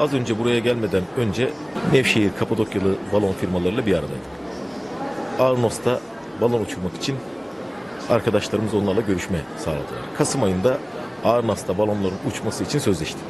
Az önce buraya gelmeden önce Nevşehir Kapadokyalı balon firmalarıyla bir aradaydık. Arnos'ta balon uçurmak için arkadaşlarımız onlarla görüşme sağladılar. Kasım ayında Arnos'ta balonların uçması için sözleştik.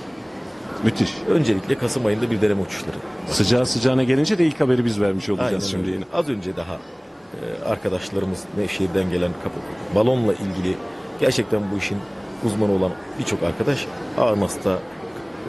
Müthiş. Öncelikle Kasım ayında bir deneme uçuşları. Sıcağı sıcağına gelince de ilk haberi biz vermiş olacağız Aynen şimdi öyle. yine. Az önce daha e, arkadaşlarımız Nevşehir'den gelen kapı, balonla ilgili gerçekten bu işin uzmanı olan birçok arkadaş Arnas'ta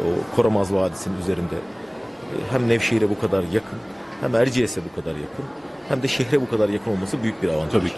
o Koramaz Vadisi'nin üzerinde e, hem Nevşehir'e bu kadar yakın hem Erciyes'e bu kadar yakın hem de şehre bu kadar yakın olması büyük bir avantaj. Tabii ki.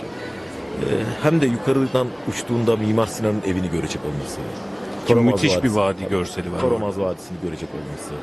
E, hem de yukarıdan uçtuğunda Mimar Sinan'ın evini görecek olması. Ki Koramaz müthiş bir Vadisi- vadi görseli var. Koramaz Vadisi'ni görecek olması.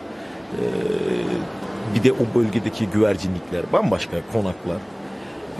Ee, bir de o bölgedeki güvercinlikler, bambaşka konaklar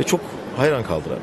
ve çok hayran kaldırar.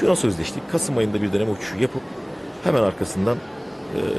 Şuna sözleştik. Kasım ayında bir deneme uçuşu yapıp hemen arkasından e,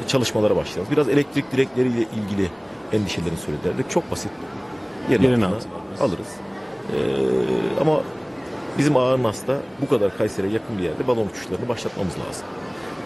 çalışmalara başlayacağız. Biraz elektrik direkleriyle ilgili endişelerini söylediler. Çok basit. Yerin, Yerin altına altına alırız. Ee, ama bizim Ağırnas'ta bu kadar Kayseri'ye yakın bir yerde balon uçuşlarını başlatmamız lazım.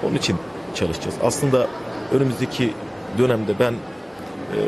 Onun için çalışacağız. Aslında önümüzdeki dönemde ben e,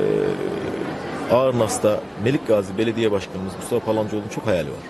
Ağırnas'ta Melik Gazi Belediye Başkanımız Mustafa Palancıoğlu'nun çok hayali var.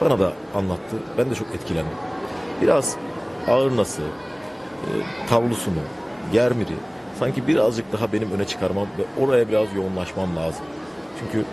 Bana da anlattı. Ben de çok etkilendim. Biraz Ağırnas'ı, e, tavlusunu, Germir'i sanki birazcık daha benim öne çıkarmam ve oraya biraz yoğunlaşmam lazım. Çünkü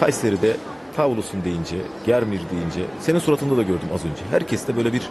Kayseri'de tavlusun deyince, Germir deyince, senin suratında da gördüm az önce. Herkes de böyle bir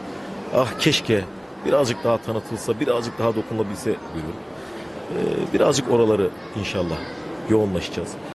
ah keşke birazcık daha tanıtılsa, birazcık daha dokunulabilse görüyorum. Ee, birazcık oraları inşallah yoğunlaşacağız.